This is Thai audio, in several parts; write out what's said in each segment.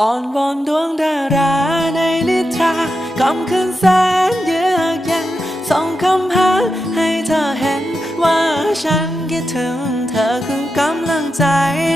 อ่อนวอนดวงดาราในนิทราคำคืนแสนเยือกเย็นส่งคำหาให้เธอเห็น ว่าฉันคิดถึงเธอคือกำลังใจ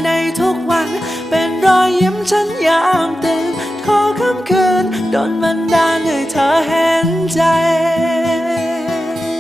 ในทุกวัน เป็นรอยยิ้มฉันยามตื่น ขอคำคืนโดนบันดาลให้เธอเห็นใจ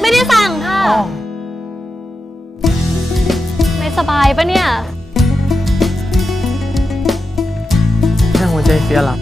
ไม่ได้สั่งค่ะ ไม่สบายปะเนี่ย หัวใจเสียหลัก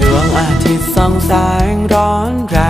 ดวงอาทิตย์ส่องแสงร้อนแรง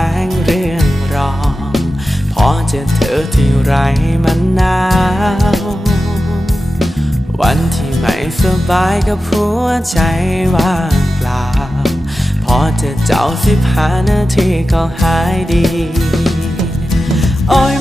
เจอเธอที่ไรมันหนาว วันที่ไม่สบายกับหัวใจว่างเปล่า พอเจอเจ้าสิบห้านาทีก็หายดี โอ้ย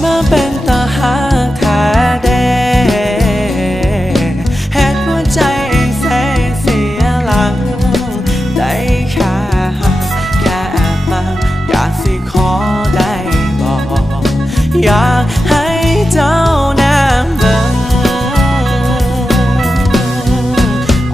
ากให้เจ้าแนมเบิ่ง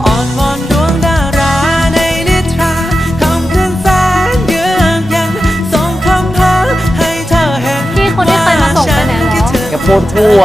อ่อนวอนดวงดาราในนิทราคำคืนแสนเยือกเย็นส่งคำหาให้เธอเห็นพี่คนที่เคยมาส่งไปไหนเหรอแกพูดทั่ว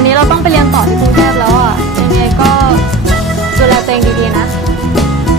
วันนี้เราต้องไปเรียนต่อที่กรุงเทพแล้วอะยังไงก็ดูแลตัวเองดีๆนะ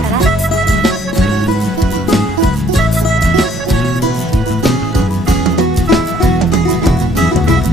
ไปละ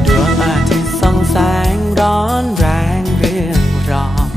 ดวงอาทิตย์ส่องแสงร้อนแรงเรียงรอง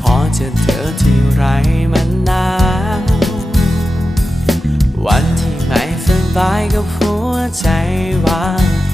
พอเจอเธอที่ไรมันหนาววันที่ไม่สบายกับหัวใจว่าง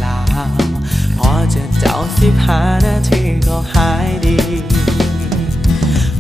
จอเจ้าสิบห้านาทีก็หายดี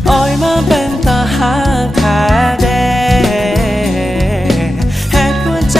โอ้ยมาเป็นตาหากแท้เด้เหตุหัวใจ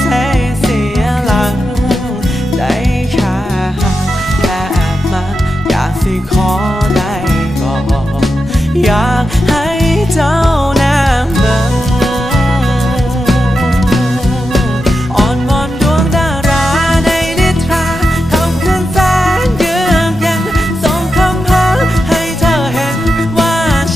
เสียเสียหลัง ได้ค่หักแค่มาอยากสิขอได้บอกอยาก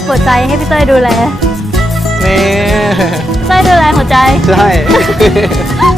อยากปวดใจให้พี่เต้ยดูแลนี่เต้ยดูแลหัวใจ ใช่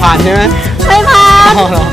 ผ่านใช่ไหมไม่พานเอาเหรอ